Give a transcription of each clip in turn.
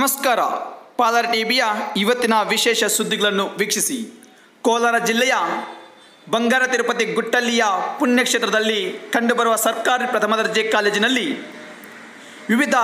ನಮಸ್ಕಾರ. ಪಾಲರ್ ಟಿವಿಯ ಇವತ್ತಿನ ವಿಶೇಷ ಸುದ್ದಿಗಳನ್ನು ವೀಕ್ಷಿಸಿ. ಕೋಲಾರ ಜಿಲ್ಲೆಯ ಬಂಗಾರ ತಿರುಪತಿ ಗುಟ್ಟಳ್ಳಿಯ ಪುಣ್ಯಕ್ಷೇತ್ರದಲ್ಲಿ ಕಂಡುಬರುವ ಸರ್ಕಾರಿ ಪ್ರಥಮ ದರ್ಜೆ ಕಾಲೇಜಿನಲ್ಲಿ ವಿವಿಧ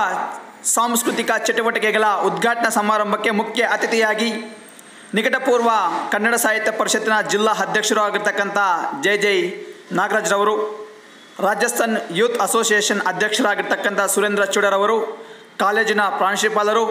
ಸಾಂಸ್ಕೃತಿಕ ಚಟುವಟಿಕೆಗಳ ಉದ್ಘಾಟನಾ ಸಮಾರಂಭಕ್ಕೆ ಮುಖ್ಯ ಅತಿಥಿಯಾಗಿ ನಿಕಟಪೂರ್ವ ಕನ್ನಡ ಸಾಹಿತ್ಯ ಪರಿಷತ್ತಿನ ಜಿಲ್ಲಾ ಅಧ್ಯಕ್ಷರು ಆಗಿರ್ತಕ್ಕಂಥ ಜೈ ಜೈ ನಾಗರಾಜ್ರವರು, ರಾಜಸ್ಥಾನ್ ಯೂತ್ ಅಸೋಸಿಯೇಷನ್ ಅಧ್ಯಕ್ಷರಾಗಿರ್ತಕ್ಕಂಥ ಸುರೇಂದ್ರ ಚೂಡರವರು, ಕಾಲೇಜಿನ ಪ್ರಾಂಶುಪಾಲರು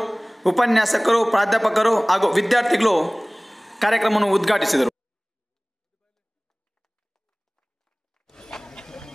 ಉಪನ್ಯಾಸಕರು, ಪ್ರಾಧ್ಯಾಪಕರು ಹಾಗೂ ವಿದ್ಯಾರ್ಥಿಗಳು ಕಾರ್ಯಕ್ರಮವನ್ನು ಉದ್ಘಾಟಿಸಿದರು.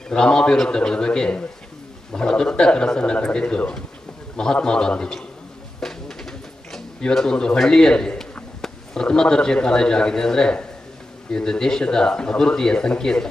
ಗ್ರಾಮಾಭಿವೃದ್ಧಿಗಳ ಬಗ್ಗೆ ಬಹಳ ದೊಡ್ಡ ಕನಸನ್ನು ಕಂಡಿದ್ದು ಮಹಾತ್ಮ ಗಾಂಧೀಜಿ. ಇವತ್ತು ಒಂದು ಹಳ್ಳಿಯಲ್ಲಿ ಪ್ರಥಮ ದರ್ಜೆ ಕಾಲೇಜು ಆಗಿದೆ ಅಂದರೆ ಇದು ದೇಶದ ಅಭಿವೃದ್ಧಿಯ ಸಂಕೇತ.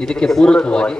ಇದಕ್ಕೆ ಪೂರಕವಾಗಿ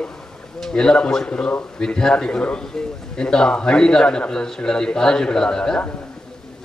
ಎಲ್ಲ ಪೋಷಕರು, ವಿದ್ಯಾರ್ಥಿಗಳು ಇಂತಹ ಹಳ್ಳಿಗಾಡಿನ ಪ್ರದೇಶಗಳಲ್ಲಿ ಕಾಲೇಜುಗಳಾದಾಗ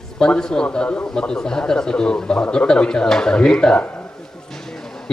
ಸ್ಪಂದಿಸುವಂತಹದ್ದು ಮತ್ತು ಸಹಕರಿಸೋದು ಬಹಳ ದೊಡ್ಡ ವಿಚಾರ ಅಂತ ಹೇಳ್ತಾ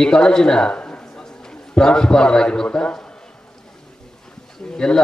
ಈ ಕಾಲೇಜಿನ ಪ್ರಾಂಶುಪಾಲರಾಗಿರುವಂತ ಎಲ್ಲ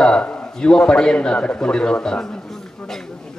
ಯುವ ಪಡೆಯನ್ನ ಕಟ್ಕೊಂಡಿರುವಂತ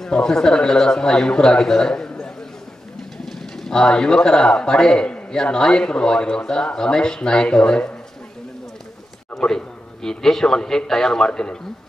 ಪ್ರೊಫೆಸರ್ಗಳೆಲ್ಲ ಸಹ ಯುವಕರಾಗಿದ್ದಾರೆ. ಆ ಯುವಕರ ಪಡೆಯ ನಾಯಕರು ಆಗಿರುವಂತ ರಮೇಶ್ ನಾಯಕ್ ಅವರೇ. ಈ ದೇಶವನ್ನು ಹೇಗೆ ತಯಾರು ಮಾಡ್ತೇನೆ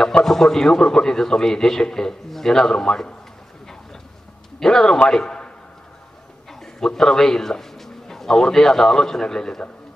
ಎಪ್ಪತ್ತು ಕೋಟಿ ಯುವಕರು ಕೊಟ್ಟಿದ್ದೆ ಸ್ವಾಮಿ ಈ ದೇಶಕ್ಕೆ. ಏನಾದರೂ ಮಾಡಿ. ಏನಾದರೂ ಮಾಡಿ. ಉತ್ತರವೇ ಇಲ್ಲ. ಅವ್ರದೇ ಆದ ಆಲೋಚನೆಗಳಲ್ಲಿದೆ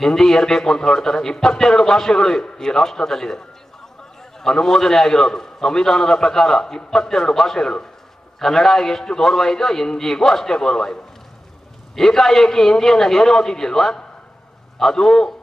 ಹಿಂದಿ ಏರ್ಬೇಕು ಅಂತ ಹೇಳ್ತಾರೆ. ಇಪ್ಪತ್ತೆರಡು ಭಾಷೆಗಳು ಈ ರಾಷ್ಟ್ರದಲ್ಲಿದೆ. ಅನುಮೋದನೆ ಆಗಿರೋದು. ಸಂವಿಧಾನದ ಪ್ರಕಾರ ಇಪ್ಪತ್ತೆರಡು ಭಾಷೆಗಳು. ಕನ್ನಡ ಎಷ್ಟು ಗೌರವ ಇದೆಯೋ ಹಿಂದಿಗೂ ಅಷ್ಟೇ ಗೌರವ ಇದೆ. ಏಕಾಏಕಿ ಹಿಂದಿಯನ್ನು ಹೇರೋದಿದೆಯಲ್ವಾ? ಅದು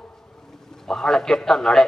ಬಹಳ ಕೆಟ್ಟ ನಡೆ.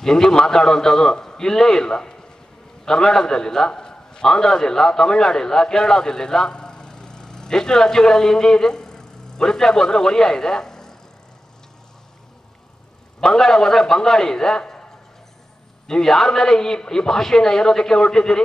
ಹಿಂದಿ ಮಾತಾಡುವಂಥದ್ದು ಇಲ್ಲೇ ಇಲ್ಲ. ಕರ್ನಾಟಕದಲ್ಲಿಲ್ಲ ಆಂಧ್ರದಿಲ್ಲ ತಮಿಳುನಾಡಿಲ್ಲ, ಕೇರಳದಲ್ಲಿಲ್ಲ. ಎಷ್ಟು ರಾಜ್ಯಗಳಲ್ಲಿ ಹಿಂದಿ ಇದೆ? ಒರಿಸ್ಸಾಗೆ ಹೋದ್ರೆ ಒರಿಯಾ ಇದೆ. ಬಂಗಾಳ ಹೋದ್ರೆ ಬಂಗಾಳಿ ಇದೆ. ನೀವು ಯಾರ ಮೇಲೆ ಈ ಈ ಭಾಷೆಯನ್ನ ಏರೋದಕ್ಕೆ ಹೊರಟಿದ್ದೀರಿ?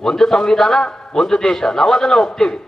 ಒಂದು ಸಂವಿಧಾನ, ಒಂದು ದೇಶ. ನಾವು ಅದನ್ನ ಒಪ್ತೀವಿ.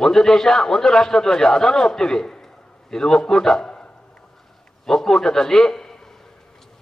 ಒಂದು ದೇಶ, ಒಂದು ರಾಷ್ಟ್ರಧ್ವಜ, ಅದನ್ನು ಒಪ್ತೀವಿ. ಇದು ಒಕ್ಕೂಟ. ಒಕ್ಕೂಟದಲ್ಲಿ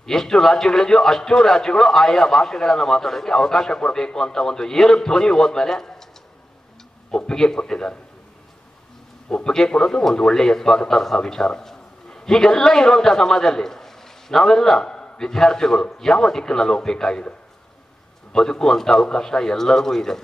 ಎಷ್ಟು ರಾಜ್ಯಗಳಿದೆಯೋ ಅಷ್ಟು ರಾಜ್ಯಗಳು ಆಯಾ ಭಾಷೆಗಳನ್ನು ಮಾತಾಡೋಕ್ಕೆ ಅವಕಾಶ ಕೊಡಬೇಕು ಅಂತ ಒಂದು ಏರು ಧ್ವನಿ ಹೋದ್ಮೇಲೆ ಒಪ್ಪಿಗೆ ಕೊಟ್ಟಿದ್ದಾರೆ. ಒಪ್ಪಿಗೆ ಕೊಡೋದು ಒಂದು ಒಳ್ಳೆಯ ಸ್ವಾಗತಾರ್ಹ ವಿಚಾರ. ಹೀಗೆಲ್ಲ ಇರುವಂತಹ ಸಮಾಜದಲ್ಲಿ ನಾವೆಲ್ಲ ವಿದ್ಯಾರ್ಥಿಗಳು ಯಾವ ದಿಕ್ಕಿನಲ್ಲಿ ಹೋಗ್ಬೇಕಾಗಿದೆ? ಬದುಕುವಂತ ಅವಕಾಶ ಎಲ್ಲರಿಗೂ ಇದೆ.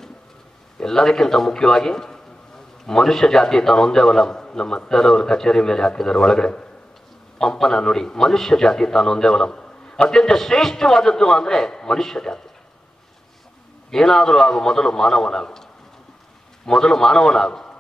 ಎಲ್ಲದಕ್ಕಿಂತ ಮುಖ್ಯವಾಗಿ ಮನುಷ್ಯ ಜಾತಿ ತಾನೊಂದೇವಲ್ಲ ನಮ್ಮ ಅತ್ತರವ್ರ ಕಚೇರಿ ಮೇಲೆ ಹಾಕಿದ್ದಾರೆ ಒಳಗಡೆ. ಪಂಪನ ನುಡಿ, ಮನುಷ್ಯ ಜಾತಿ ತಾನೊಂದೇವಲಂ ಅತ್ಯಂತ ಶ್ರೇಷ್ಠವಾದದ್ದು ಅಂದ್ರೆ ಮನುಷ್ಯ ಜಾತಿ. ಏನಾದರೂ ಆಗು, ಮೊದಲು ಮಾನವನಾಗು. ಮೊದಲು ಮಾನವನಾಗು.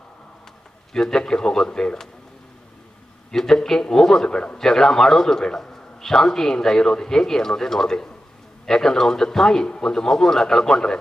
ಯುದ್ಧಕ್ಕೆ ಹೋಗೋದು ಬೇಡ. ಯುದ್ಧಕ್ಕೆ ಹೋಗೋದು ಬೇಡ. ಜಗಳ ಮಾಡೋದು ಬೇಡ. ಶಾಂತಿಯಿಂದ ಇರೋದು ಹೇಗೆ ಅನ್ನೋದೇ ನೋಡ್ಬೇಕು. ಯಾಕಂದ್ರೆ ಒಂದು ತಾಯಿ, ಒಂದು ಮಗುವನ್ನ ಕಳ್ಕೊಂಡ್ರೆ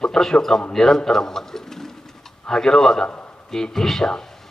ಪುತ್ರಶೋಕಂ ನಿರಂತರಂ ಮತ್ತೆ ಹಾಗಿರುವಾಗ ಈ ದೇಶ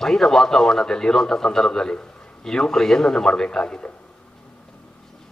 ಬೈದ ವಾತಾವರಣದಲ್ಲಿ ಇರುವಂತಹ ಸಂದರ್ಭದಲ್ಲಿ ಯುವಕರು ಏನನ್ನು ಮಾಡಬೇಕಾಗಿದೆ?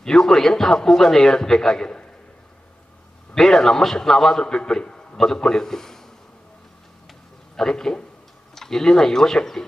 ಯುವಕರು ಎಂತಹ ಕೂಗನ್ನು ಹೇಳಬೇಕಾಗಿದೆ ಬೇಡ ನಮ್ಮಷ್ಟಕ್ಕೆ ನಾವಾದ್ರೂ ಬಿಟ್ಬಿಡಿ ಬದುಕೊಂಡಿರ್ತೀವಿ ಅದಕ್ಕೆ ಇಲ್ಲಿನ ಯುವಶಕ್ತಿ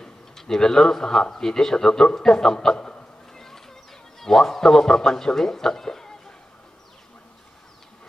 ನೀವೆಲ್ಲರೂ ಸಹ ಈ ದೇಶದ ದೊಡ್ಡ ಸಂಪತ್ತು. ವಾಸ್ತವ ಪ್ರಪಂಚವೇ ಸತ್ಯ.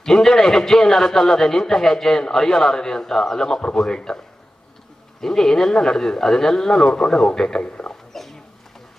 ಹಿಂದೆಡೆ ಹೆಜ್ಜೆಯನ್ನು ಅರತಲ್ಲದೆ ನಿಂತ ಹೆಜ್ಜೆಯನ್ನು ಅರಿಯಲಾರದೆ ಅಂತ ಅಲ್ಲಮ್ಮ ಪ್ರಭು ಹೇಳ್ತಾರೆ. ಹಿಂದೆ ಏನೆಲ್ಲ ನಡೆದಿದೆ, ಅದನ್ನೆಲ್ಲ ನೋಡ್ಕೊಂಡೆ ಹೋಗ್ಬೇಕಾಗಿತ್ತು ನಾವು.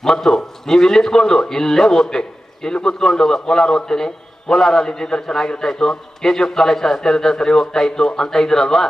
ಮತ್ತು ನೀವು ಇಲ್ಲಿ ಇದ್ಕೊಂಡು ಇಲ್ಲೇ ಓದ್ಬೇಕು. ಇಲ್ಲಿ ಕುತ್ಕೊಂಡು ಕೋಲಾರ ಓದ್ತೀನಿ. ಕೋಲಾರಲ್ಲಿ ಇದ್ದಿದ್ರೆ ಚೆನ್ನಾಗಿರ್ತಾ ಇತ್ತು. ಕೆ ಜಿ ಎಫ್ ಕಾಲೇಜ್ ತೆರೆದ ಸರಿ ಹೋಗ್ತಾ ಇತ್ತು ಅಂತ ಇದ್ರಲ್ವಾ?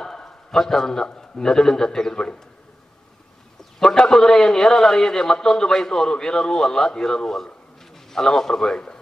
ಫಸ್ಟ್ ಅದನ್ನ ಮೆದುಳಿಂದ ತೆಗೆದುಬಿಡಿ. ಕೊಟ್ಟ ಕುದುರೆಯನ್ನು ಏರಲು ಅರಿಯದೆ ಮತ್ತೊಂದು ಬಯಸುವವರು ವೀರರೂ ಅಲ್ಲ, ಧೀರರೂ ಅಲ್ಲ. ಅಲ್ಲಮ್ಮ ಪ್ರಭು ಹೇಳ್ತಾರೆ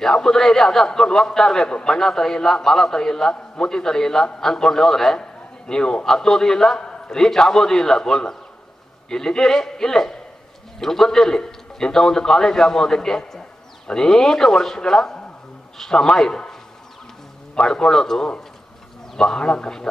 ಯಾವ ಕುದುರೆ ಇದೆ, ಅದು ಹತ್ಕೊಂಡು ಹೋಗ್ತಾ ಇರ್ಬೇಕು. ಬಣ್ಣ ಸರಿ ಇಲ್ಲ, ಬಾಲ ಸರಿ ಇಲ್ಲ, ಮೂತಿ ಸರಿ ಇಲ್ಲ ಅನ್ಕೊಂಡು ಹೋದ್ರೆ ನೀವು ಹತ್ತೋದು ಇಲ್ಲ ರೀಚ್ ಆಗೋದು ಇಲ್ಲ ಗೋಲ್ನ ಎಲ್ಲಿದ್ದೀರಿ? ಇಲ್ಲೇ. ನಿಮ್ಗೆ ಗೊತ್ತಿರಲಿ ಇಂಥ ಒಂದು ಕಾಲೇಜ್ ಆಗೋದಕ್ಕೆ ಅನೇಕ ವರ್ಷಗಳ ಶ್ರಮ ಇದೆ. ಪಡ್ಕೊಳ್ಳೋದು ಬಹಳ ಕಷ್ಟ.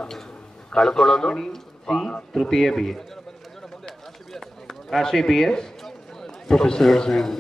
ಕಳ್ಕೊಳ್ಳೋದು ತೃತೀಯ ಬಿ ಎ ರಾಶಿ B S professors and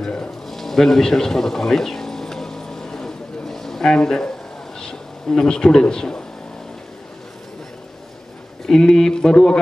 well wishers for the college and ನಮ್ಮ ಸ್ಟೂಡೆಂಟ್ಸ್ ಇಲ್ಲಿ ಬರುವಾಗ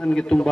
ನನಗೆ ತುಂಬ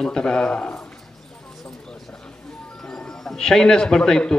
ಒಂಥರ ಶೈನೆಸ್ ಬರ್ತಾ ಇತ್ತು.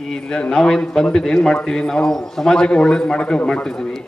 ಇಲ್ಲ ನಾವೇನು ಬಂದಿದ್ದು ಏನು ಮಾಡ್ತೀವಿ? ನಾವು ಸಮಾಜಕ್ಕೆ ಒಳ್ಳೇದು ಮಾಡೋಕ್ಕೆ ಮಾಡ್ತಿದ್ದೀವಿ.